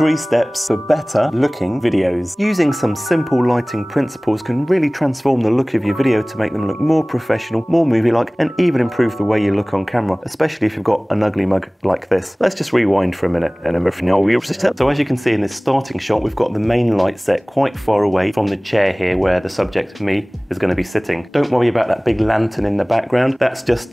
Three steps for better looking videos. Using some simple lighting principles can really transform the look of your video to make them look more professional, more movie-like, and even improve the way you look on camera, especially if you've got an ugly mug like this. Let's just rewind for a minute and everything. So as you can see in this starting shot, we've got the main light set quite far away from the chair here where the subject, me, is going to be sitting. Don't worry about that big lantern in the background. That's just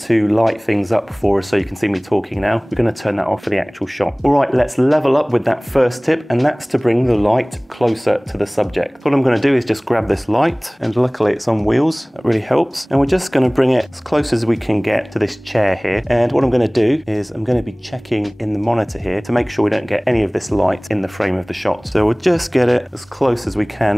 to light things up for us so you can see me talking now. We're going to turn that off for the actual shot. All right, let's level up with that first tip, and that's to bring the light closer to the subject. What I'm going to do is just grab this light, and luckily it's on wheels. That really helps. And we're just going to bring it as close as we can get to this chair here. And what I'm going to do is I'm going to be checking in the monitor here to make sure we don't get any of this light in the frame of the shot. So we'll just get it as close as we can.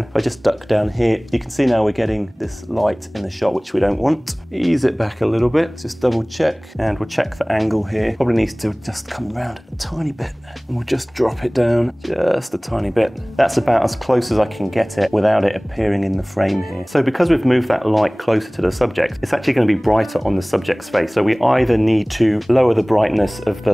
If I just duck down here, you can see now we're getting this light in the shot, which we don't want. Ease it back a little bit, just double check, and we'll check the angle here. Probably needs to just come around a tiny bit, and we'll just drop it down just a tiny bit. That's about as close as I can get it without it appearing in the frame here. So because we've moved that light closer to the subject, it's actually going to be brighter on the subject's face. So we either need to lower the brightness of the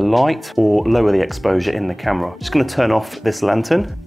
light or lower the exposure in the camera. Just going to turn off this lantern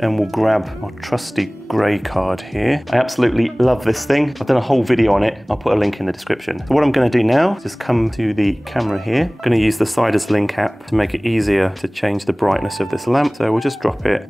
and we'll grab our trusty grey card here. I absolutely love this thing. I've done a whole video on it. I'll put a link in the description. So what I'm gonna do now is just come to the camera here. I'm gonna use the Sidus Link app to make it easier to change the brightness of this lamp. So we'll just drop it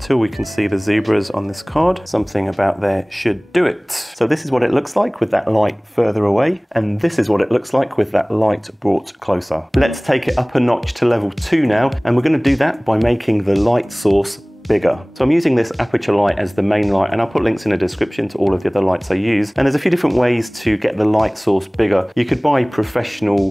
till we can see the zebras on this card. Something about there should do it. So this is what it looks like with that light further away, and this is what it looks like with that light brought closer. Let's take it up a notch to level two now, and we're gonna do that by making the light source bigger. So I'm using this Aputure light as the main light and I'll put links in the description to all of the other lights I use. And there's a few different ways to get the light source bigger. You could buy professional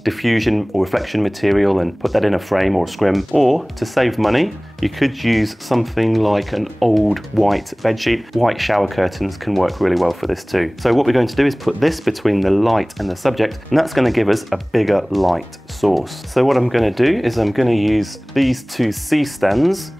diffusion or reflection material and put that in a frame or a scrim. Or to save money, you could use something like an old white bedsheet. White shower curtains can work really well for this too. So what we're going to do is put this between the light and the subject, and that's going to give us a bigger light source. So what I'm going to do is I'm going to use these two C-stands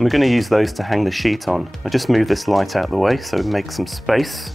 and we're going to use those to hang the sheet on. I'll just move this light out of the way so make some space.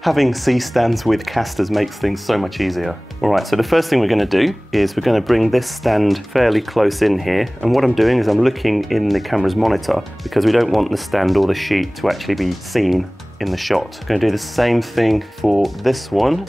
Having C-stands with casters makes things so much easier. All right, so the first thing we're gonna do is we're gonna bring this stand fairly close in here. And what I'm doing is I'm looking in the camera's monitor because we don't want the stand or the sheet to actually be seen in the shot. I'm gonna do the same thing for this one.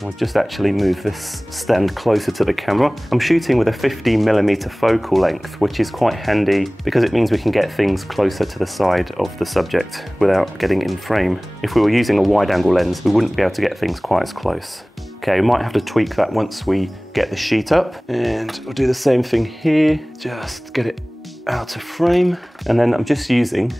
I'll just actually move this stand closer to the camera. I'm shooting with a 15 millimeter focal length, which is quite handy because it means we can get things closer to the side of the subject without getting in frame. If we were using a wide angle lens, we wouldn't be able to get things quite as close. Okay, we might have to tweak that once we get the sheet up. And we'll do the same thing here, just get it out of frame. And then I'm just using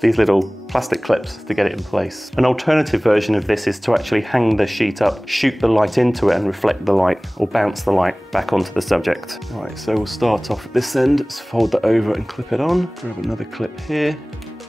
these little plastic clips to get it in place. An alternative version of this is to actually hang the sheet up, shoot the light into it and reflect the light or bounce the light back onto the subject. All right, so we'll start off at this end, fold that over and clip it on. Grab another clip here,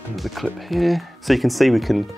another clip here. So you can see we can,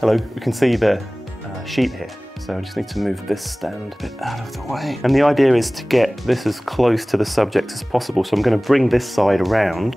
hello, we can see the uh, sheet here. So I just need to move this stand a bit out of the way. And the idea is to get this as close to the subject as possible. So I'm gonna bring this side around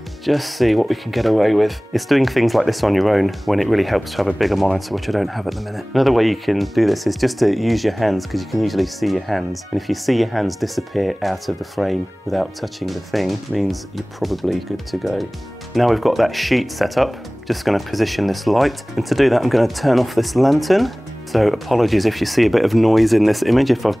just see what we can get away with. It's doing things like this on your own when it really helps to have a bigger monitor, which I don't have at the minute. Another way you can do this is just to use your hands because you can usually see your hands. And if you see your hands disappear out of the frame without touching the thing, means you're probably good to go. Now we've got that sheet set up, just gonna position this light. And to do that, I'm gonna turn off this lantern so apologies if you see a bit of noise in this image if I've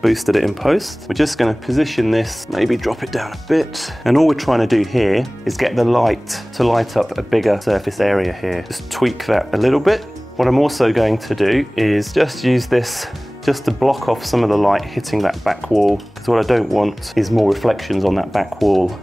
boosted it in post. We're just gonna position this, maybe drop it down a bit. And all we're trying to do here is get the light to light up a bigger surface area here. Just tweak that a little bit. What I'm also going to do is just use this just to block off some of the light hitting that back wall because what I don't want is more reflections on that back wall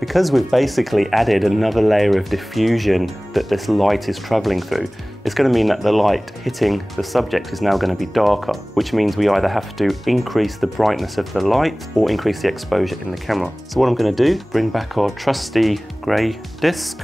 because we've basically added another layer of diffusion that this light is traveling through, it's going to mean that the light hitting the subject is now going to be darker, which means we either have to increase the brightness of the light or increase the exposure in the camera. So what I'm going to do, bring back our trusty grey disc,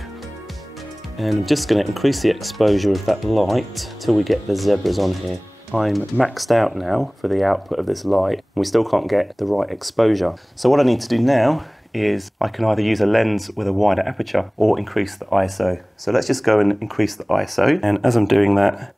and I'm just going to increase the exposure of that light till we get the zebras on here. I'm maxed out now for the output of this light, we still can't get the right exposure. So what I need to do now is I can either use a lens with a wider aperture or increase the ISO. So let's just go and increase the ISO. And as I'm doing that,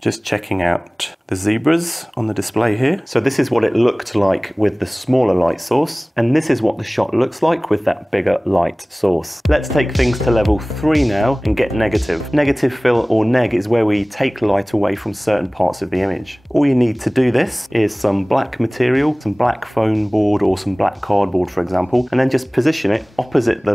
Just checking out the zebras on the display here. So this is what it looked like with the smaller light source, and this is what the shot looks like with that bigger light source. Let's take things to level three now and get negative. Negative fill or neg is where we take light away from certain parts of the image. All you need to do this is some black material, some black foam board or some black cardboard for example, and then just position it opposite the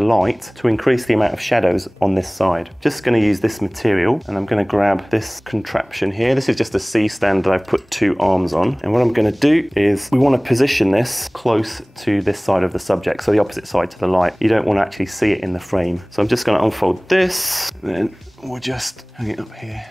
light to increase the amount of shadows on this side. Just gonna use this material and I'm gonna grab this contraption here. This is just a C stand that I've put two arms on. And what I'm gonna do is we wanna position this close to this side of the subject, so the opposite side to the light. You don't wanna actually see it in the frame. So I'm just gonna unfold this, then we'll just hang it up here.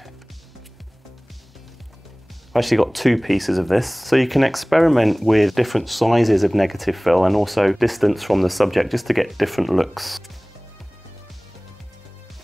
I've actually got two pieces of this. So you can experiment with different sizes of negative fill and also distance from the subject just to get different looks.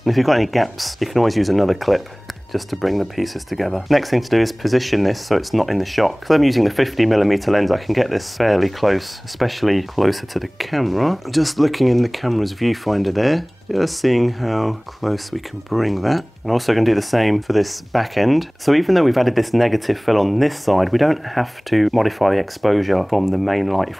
And if you've got any gaps, you can always use another clip just to bring the pieces together. Next thing to do is position this so it's not in the shot. Because I'm using the 50 millimeter lens, I can get this fairly close, especially closer to the camera. Just looking in the camera's viewfinder there, just seeing how close we can bring that. I'm also going to do the same for this back end. So even though we've added this negative fill on this side, we don't have to modify the exposure from the main light if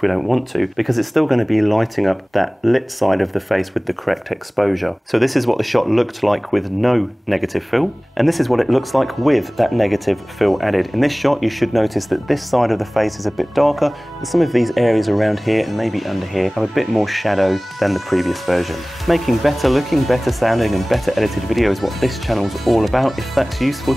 we don't want to, because it's still going to be lighting up that lit side of the face with the correct exposure. So this is what the shot looked like with no negative fill, and this is what it looks like with that negative fill added. In this shot, you should notice that this side of the face is a bit darker, and some of these areas around here and maybe under here have a bit more shadow than the previous version. Making better looking, better sounding, and better edited video is what this channel channel's all about. If that's useful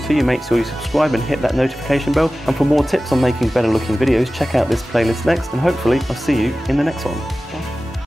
to you, make sure you subscribe and hit that notification bell. And for more tips on making better looking videos, check out this playlist next, and hopefully I'll see you in the next one.